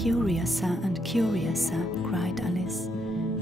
Curiouser and curiouser, cried Alice.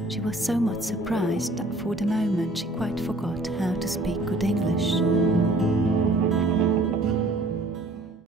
She was so much surprised that for the moment she quite forgot how to speak good English.